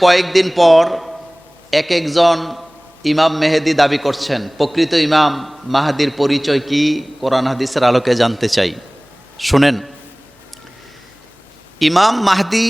কয়েকদিন পর এক একজন ইমাম মেহেদি দাবি করছেন, প্রকৃত ইমাম মাহাদির পরিচয় কি? কোরআন হাদিসের আলোকে জানতে চাই। শুনেন, ইমাম মাহদি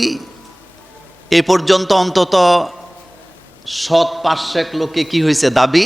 এ পর্যন্ত অন্তত সৎ পার্শ্বেক লোকে কি হয়েছে দাবি?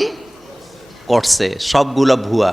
করছে। সবগুলা ভুয়া।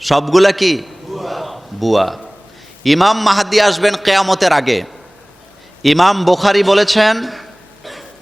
সবগুলা কি? ভুয়া। ইমাম মাহাদি আসবেন কেয়ামতের আগে। ইমাম বোখারি বলেছেন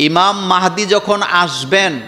ইমাম মাহাদি যখন আসবেন,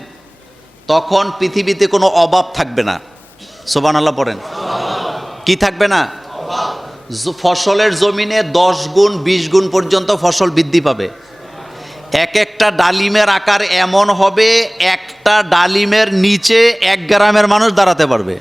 তখন পৃথিবীতে কোনো অভাব থাকবে না। সোবান আল্লাহ পড়েন। কি থাকবে না? ফসলের জমিনে দশ গুণ, বিশ গুণ পর্যন্ত ফসল বৃদ্ধি পাবে। এক একটা ডালিমের আকার এমন হবে, একটা ডালিমের নিচে এক গ্রামের মানুষ দাঁড়াতে পারবে।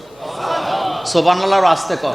সোবান আল্লাহর আসতে কর।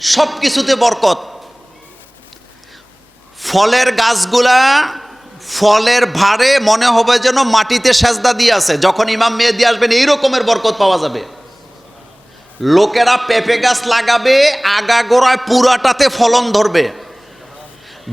সব কিছুতে বরকত। ফলের গাছগুলা ফলের ভারে মনে হবে যেন মাটিতে সেজদা দিয়ে আছে। যখন ইমাম মেয়ে দিয়ে আসবেন, এই রকমের বরকত পাওয়া যাবে। লোকেরা পেঁপে গাছ লাগাবে, আগাগোড়ায় পুরাটাতে ফলন ধরবে।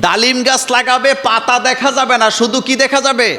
ডালিম গাছ লাগাবে, পাতা দেখা যাবে না, শুধু কি দেখা যাবে?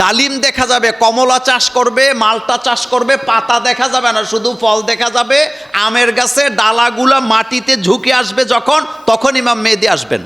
ডালিম দেখা যাবে, কমলা চাষ করবে, মালটা চাষ করবে, পাতা দেখা যাবে না, শুধু ফল দেখা যাবে। আমের গাছে ডালাগুলা মাটিতে ঝুঁকে আসবে যখন, তখন ইমাম মেহেদি আসবেন।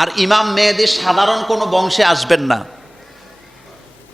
আর ইমাম মেহেদি সাধারণ কোনো বংশে আসবেন না।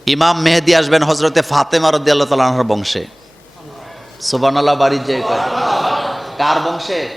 ইমাম মেহেদি আসবেন হজরতে ফাতেমা রদি আল্লাহ বংশে। সুবানাল্লাহ বাড়ির যে। কার বংশে?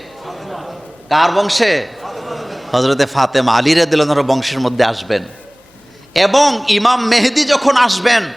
কার বংশে? হজরতে ফাতেমা আলী রেদুল্লাহর বংশের মধ্যে আসবেন। এবং ইমাম মেহেদি যখন আসবেন,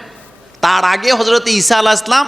তার আগে হজরত ঈসা আলাহ ইসলাম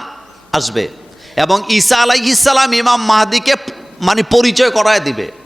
আসবে। এবং ঈসা আলাহ ইসলাম ইমাম মাহাদিকে মানে পরিচয় করায় দিবে।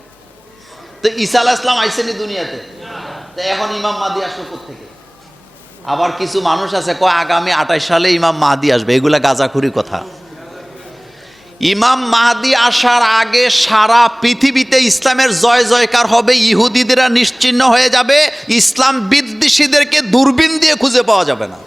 তো ঈসা আলাহ ইসলাম আইসেনি দুনিয়াতে। তো এখন ইমাম মাহাদি আসবে থেকে আবার কিছু মানুষ আছে, কয় আগামী আঠাশ সালে ইমাম মাহাদি আসবে। এগুলা গাজাখুরি কথা। ইমাম মাহাদি আসার আগে সারা পৃথিবীতে ইসলামের জয় জয়কার হবে, ইহুদিদেরা নিশ্চিহ্ন হয়ে যাবে, ইসলাম বিদ্বেষীদেরকে দূরবীন দিয়ে খুঁজে পাওয়া যাবে না।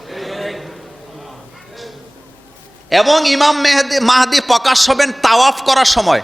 এবং ইমাম মেহেদি মাহাদি প্রকাশ হবেন তাওয়াফ করার সময়।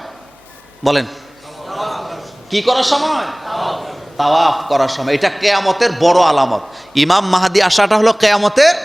বলেন। কি করার সময়? তাওয়াফ করার সময়। এটা কেয়ামতের বড় আলামত। ইমাম মাহাদি আসাটা হলো কেয়ামতের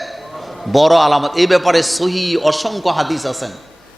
বড় আলামত। এই ব্যাপারে সহি অসংখ্য হাদিস আছেন।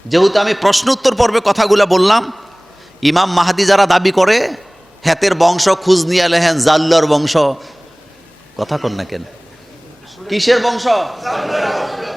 যেহেতু আমি প্রশ্ন উত্তর পর্বে কথাগুলো বললাম, ইমাম মাহাদি যারা দাবি করে, হেতের বংশ খুঁজ নিয়ে লেহেন জাল্লার বংশ। কথা কন না কেন? কিসের বংশ?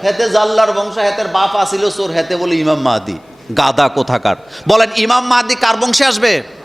হেতে জাল্লার বংশ, হেতের বাপ আসিল সোর হেতে বলে ইমাম মাহাদি। গাদা কোথাকার। বলেন, ইমাম মাহাদি কার বংশে আসবে?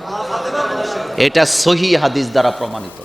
এটা সহি হাদিস দ্বারা প্রমাণিত।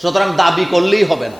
সুতরাং দাবি করলেই হবে না।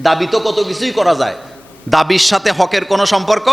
দাবি তো কত কিছুই করা যায়। দাবির সাথে হকের কোনো সম্পর্ক